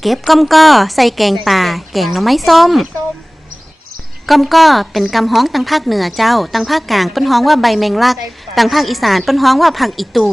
เก็บก้อมก้อใส่แกงป่า แกงหน่อไม้ส้มก้อมก้อเป็นกำฮ้องตังภาคเหนือเจ้า ตังภาคกลางเปิ้นฮ้องว่าใบแมงลัก ตังภาคอีสานเปิ้นฮ้องว่าผักอีตู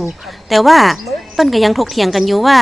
แต่ว่าเปิ้นก็ยังถกเถียงกันอยู่ว่า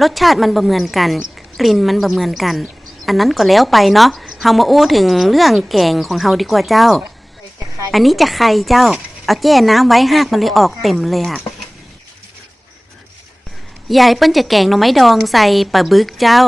รสชาติมันบ่เหมือนกัน กลิ่นมันบ่เหมือนกัน อันนั้นก็แล้วไปเนาะเฮามาอู้ถึงเรื่องแกงของเฮาดีกว่าเจ้า อันนี้จะไข่เจ้า เอาแจ้น้ำไว้หากมันเลยออกเต็มเลยอะ ยายเปิ้นจะแกงหน่อไม้ดองใส่ปลาบึกเจ้า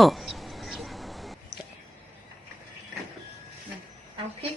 เอาพริก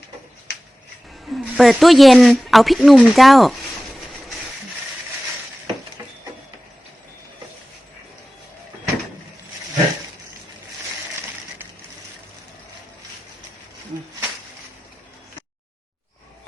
เปิดตู้เย็นเอาพริกหนุ่มเจ้า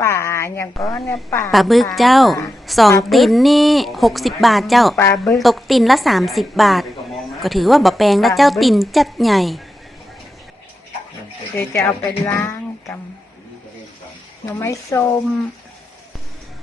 ป่า อย่างก็เนี่ยป่าปลาบึกเจ้าสองตินนี่หกสิบบาทเจ้า ปลาบึกตกตินละสามสิบบาท ก็ถือว่าบ่แปลงแล้วเจ้าตินจัดใหญ่เดี๋ยวจะเอาไปล้างกับหน่อไม้ส้ม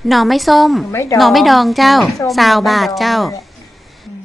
หน่อไม้ส้มหน่อไม้ดองหน่อไม้ดองเจ้าหน่อไม้ส้มซาวหน่อไม้บาทดองเจ้าอืม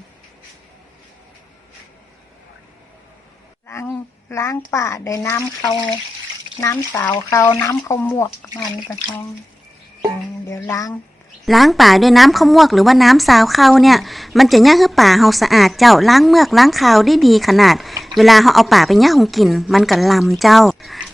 ล้างล้างป่าได้น้ำเขา น้ำสาวเขาน้ำเขามวกมันกระทองอืมเดี๋ยวล้าง ล้างป่าด้วยน้ำข้าวมวกหรือว่าน้ำซาวข้าวเนี่ย มันจะย่างให้ป่าเฮาสะอาดเจ้าล้างเมือกล้างคาวได้ดีขนาด เวลาเฮาเอาป่าไปย่างของกินมันก็ลำเจ้า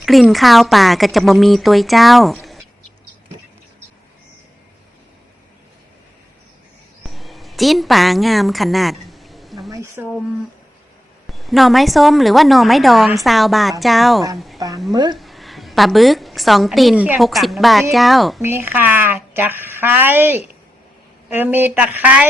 กลิ่นคาวป่าก็จะบ่มีตัวเจ้าจิ้นป่างามขนาด หน่อไม้ส้ม หน่อไม้ส้มหรือว่าหน่อไม้ดองซาวบาทเจ้าปลปลาหมึก ปลาบึกสองตินอัเคี่ยหวกกัสิบน้ำบาทพริกเจ้า มีข่าจะไคร้เออมีตะไคร้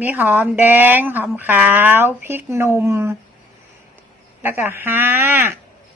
มีหอมแดง หอมขาวพริกหนุ่ม แล้วก็ห้า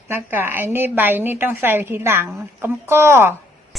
แล้วก็ไอ้นี่ใบนี่ต้องใส่ทีหลังก้มก้อ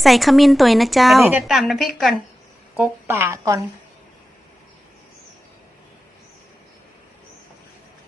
ใส่ขมิ้นตัวนะเจ้าอันนี้จะตำน้ำพริกก่อนกกป่าก่อน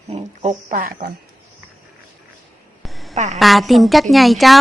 นี่กกป่าก่อน ป่าปลาตินจัดใหญ่เจ้า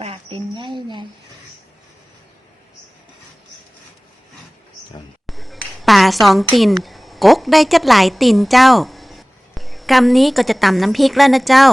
ป่าตินใหญ่ใหญ่ป่าสองตินกกได้จัดหลายตินเจ้ากำนี้ก็จะตำน้ำพริกแล้วนะเจ้า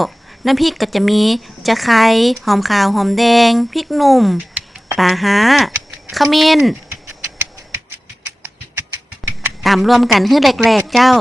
น้ำพริกก็จะมีจะไคร้หอมขาวหอมแดงพริกหนุ่มปลาฮาขมิ้นตำรวมกันให้แหลกๆเจ้า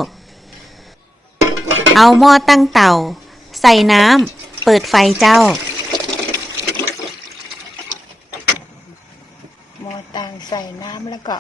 เอาหม้อตั้งเตา ใส่น้ำ เปิดไฟเจ้า หม้อตางใส่น้ำแล้วก็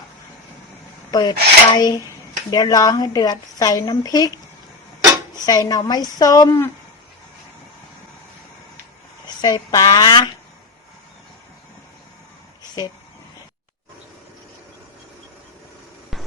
เปิดไฟ เดี๋ยวรอให้เดือดใส่น้ำพริก ใส่หน่อไม้ส้ม ใส่ปลาเสร็จ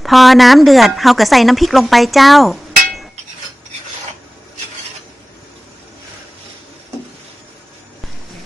พอน้ำเดือดเฮาก็ใส่น้ำพริกลงไปเจ้า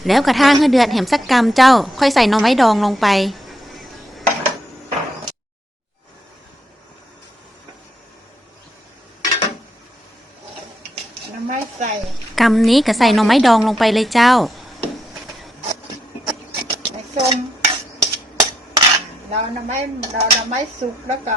แล้วกระทางให้เดือดแหมสักกำเจ้า ค่อยใส่หน่อไม้ดองลงไปหน่อไม้ใส่กำนี้ก็ใส่หน่อไม้ดองลงไปเลยเจ้าไม้ส้ม เราหน่อไม้เราหน่อไม้สุกแล้วก็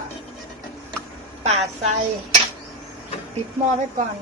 ป่าใส่ปิดหม้อไว้ก่อน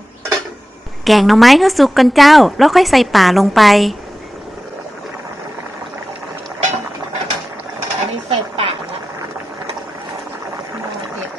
แกงหน่อไม้ก็สุกกันเจ้า แล้วค่อยใส่ป่าลงไป อันนี้ใส่ป่าละหม้อเด็ด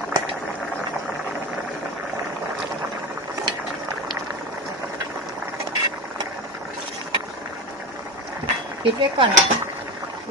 ปิดไว้ก่อน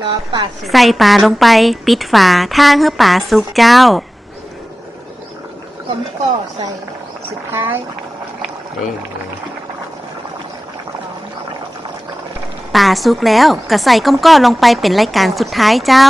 รอป่าสุกใส่ป่าลงไป ปิดฝาท่างให้ป่าสุกเจ้า ผมก็ใส่สุดท้ายป่าสุกแล้วก็ใส่ก้อมก้อลงไปเป็นรายการสุดท้ายเจ้า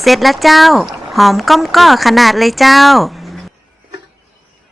เสร็จแล้วเจ้า หอมก้อมก้อขนาดเลยเจ้า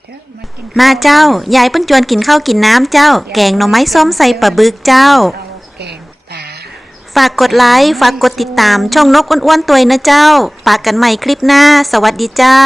เถอะมากิน มาเจ้า ยายเปิ้นจวนกินข้าวกินน้ำเจ้า แกงหน่อไม้ส้มใส่ปลาบึกเจ้าเราแกงป่า ฝากกดไลค์ ฝากกดติดตามช่องนกอ้วนๆตัวนะเจ้า ปากกันใหม่คลิปหน้า สวัสดีเจ้า